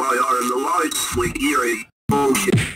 why are in the lights, sweet eerie bullshit.